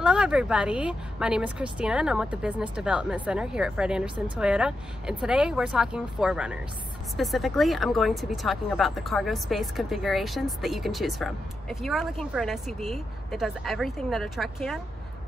Hello everybody, my name is Christina and I'm with the Business Development Center here at Fred Anderson Toyota and today we're talking 4Runners. Specifically, I'm going to be talking about the cargo space configurations that you can choose from. If you are looking for an SUV that does everything that a truck can,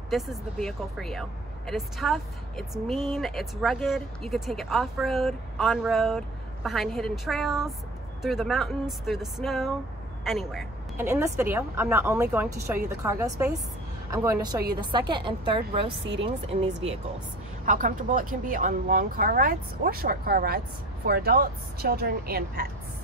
this is the vehicle for you. It is tough, it's mean, it's rugged, you could take it off-road, on-road, behind hidden trails, through the mountains, through the snow, anywhere. And in this video, I'm not only going to show you the cargo space, I'm going to show you the second and third row seatings in these vehicles, how comfortable it can be on long car rides or short car rides for adults, children, and pets.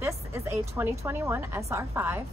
This is a 2021 SR5.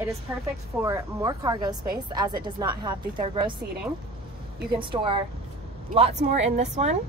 It is perfect for more cargo space as it does not have the third row seating. You can store lots more in this one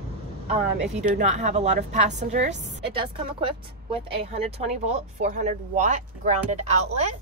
um, if you do not have a lot of passengers. It does come equipped with a 120 volt, 400 watt grounded outlet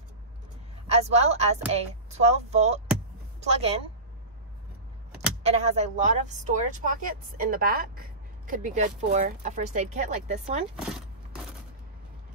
as well as a 12 volt plug-in. And it has a lot of storage pockets in the back. Could be good for a first aid kit like this one.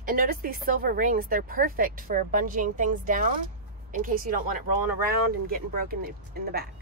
And notice these silver rings. They're perfect for bungeeing things down in case you don't want it rolling around and getting broken in the back.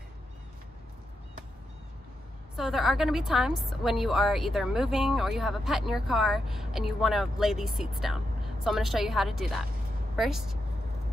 So there are going to be times when you are either moving or you have a pet in your car and you want to lay these seats down. So I'm going to show you how to do that. First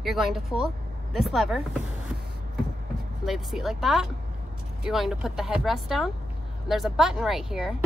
you're going to pull this lever, lay the seat like that. You're going to put the headrest down. There's a button right here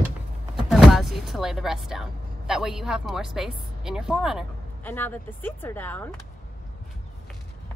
that allows you to lay the rest down. That way you have more space in your 4Runner. And now that the seats are down,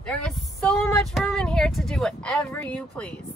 there is so much room in here to do whatever you please.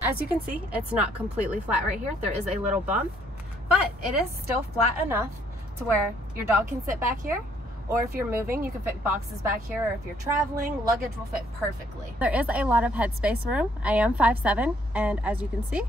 As you can see, it's not completely flat right here. There is a little bump, but it is still flat enough to where your dog can sit back here or if you're moving, you can fit boxes back here, or if you're traveling, luggage will fit perfectly. There is a lot of headspace room. I am 5'7", and as you can see,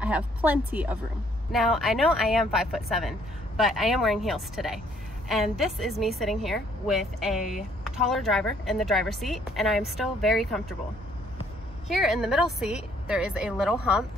I have plenty of room. Now, I know I am 5 foot 7, but I am wearing heels today. And this is me sitting here with a taller driver in the driver's seat, and I am still very comfortable. Here in the middle seat, there is a little hump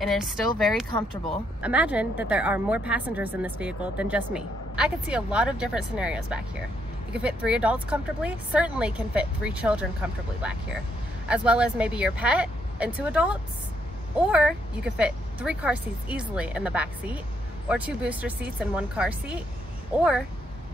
and it is still very comfortable. Imagine that there are more passengers in this vehicle than just me. I could see a lot of different scenarios back here. You can fit three adults comfortably, certainly can fit three children comfortably back here, as well as maybe your pet and two adults, or you could fit three car seats easily in the back seat, or two booster seats and one car seat, or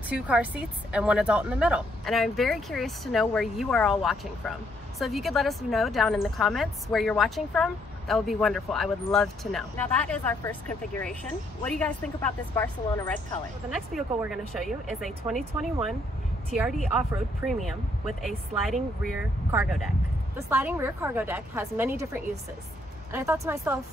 two car seats and one adult in the middle. And I'm very curious to know where you are all watching from. So if you could let us know down in the comments where you're watching from, that would be wonderful. I would love to know. Now that is our first configuration. What do you guys think about this Barcelona red color? the next vehicle we're gonna show you is a 2021 TRD Off-Road Premium with a sliding rear cargo deck. The sliding rear cargo deck has many different uses. And I thought to myself,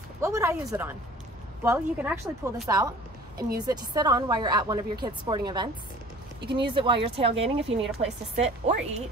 what would I use it on? Well, you can actually pull this out and use it to sit on while you're at one of your kids' sporting events. You can use it while you're tailgating if you need a place to sit or eat.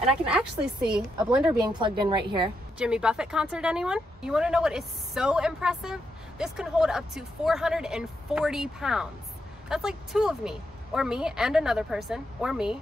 And I can actually see a blender being plugged in right here. Jimmy Buffett concert, anyone? You wanna know what is so impressive? This can hold up to 440 pounds. That's like two of me, or me and another person, or me,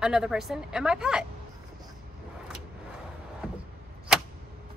another person, and my pet.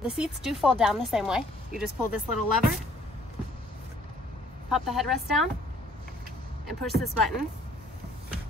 The seats do fold down the same way. You just pull this little lever, pop the headrest down, and push this button,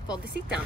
fold the seat down.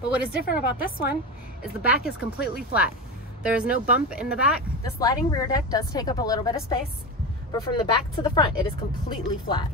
But what is different about this one is the back is completely flat. There is no bump in the back. The sliding rear deck does take up a little bit of space, but from the back to the front, it is completely flat.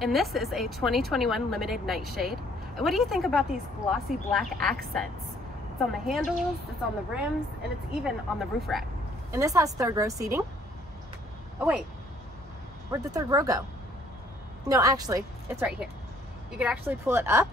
And this is a 2021 limited nightshade. And what do you think about these glossy black accents? It's on the handles, it's on the rims, and it's even on the roof rack. And this has third row seating. Oh wait, where'd the third row go? No, actually, it's right here. You can actually pull it up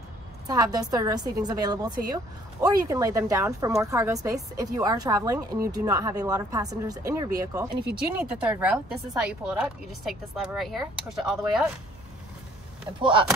to have those third row seatings available to you, or you can lay them down for more cargo space if you are traveling and you do not have a lot of passengers in your vehicle. And if you do need the third row, this is how you pull it up. You just take this lever right here, push it all the way up, and pull up.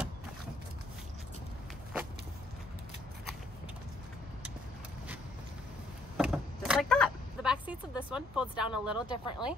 Just like that. The back seats of this one folds down a little differently.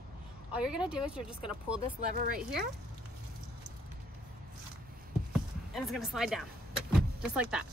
All you're gonna do is you're just gonna pull this lever right here, and it's gonna slide down just like that.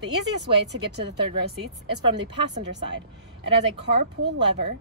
The easiest way to get to the third row seats is from the passenger side. It has a carpool lever,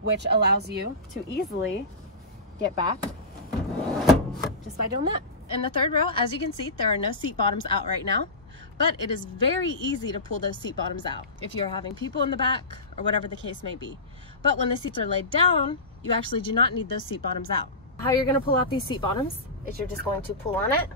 which allows you to easily get back just by doing that. In the third row, as you can see, there are no seat bottoms out right now, but it is very easy to pull those seat bottoms out if you're having people in the back or whatever the case may be. But when the seats are laid down, you actually do not need those seat bottoms out. How you're gonna pull out these seat bottoms is you're just going to pull on it,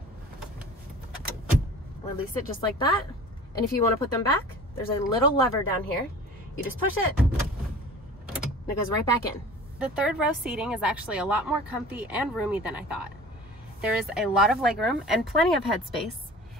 release it just like that. And if you wanna put them back, there's a little lever down here. You just push it, and it goes right back in. The third row seating is actually a lot more comfy and roomy than I thought. There is a lot of legroom and plenty of headspace.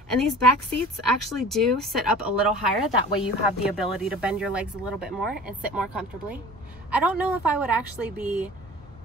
And these back seats actually do sit up a little higher. That way you have the ability to bend your legs a little bit more and sit more comfortably. I don't know if I would actually be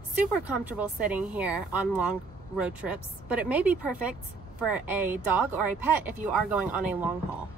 super comfortable sitting here on long road trips, but it may be perfect for a dog or a pet if you are going on a long haul.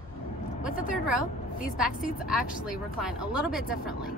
With the third row, these back seats actually recline a little bit differently.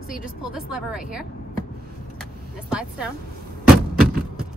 So you just pull this lever right here, and it slides down.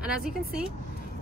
And as you can see,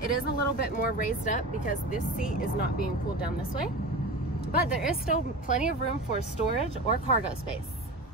it is a little bit more raised up because this seat is not being pulled down this way. But there is still plenty of room for storage or cargo space.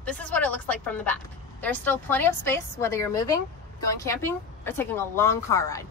This is what it looks like from the back. There's still plenty of space whether you're moving, going camping, or taking a long car ride.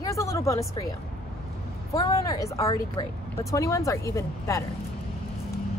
Here's a little bonus for you. 4Runner is already great, but 21s are even better.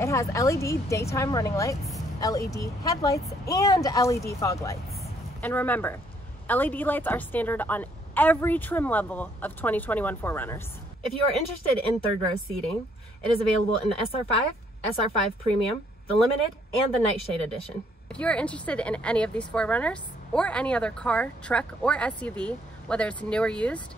It has LED daytime running lights, LED headlights, and LED fog lights. And remember, LED lights are standard on every trim level of 2021 4Runners. If you are interested in third row seating, it is available in the SR5, SR5 Premium, the Limited, and the Nightshade Edition. If you are interested in any of these 4Runners, or any other car, truck, or SUV, whether it's new or used,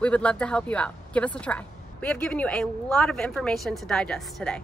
we would love to help you out. Give us a try. We have given you a lot of information to digest today.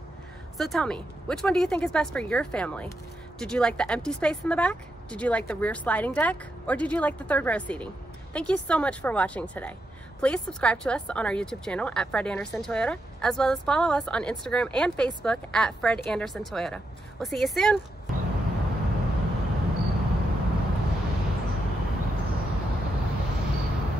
So tell me, which one do you think is best for your family? Did you like the empty space in the back? Did you like the rear sliding deck? Or did you like the third row seating? Thank you so much for watching today. Please subscribe to us on our YouTube channel at Fred Anderson Toyota, as well as follow us on Instagram and Facebook at Fred Anderson Toyota. We'll see you soon.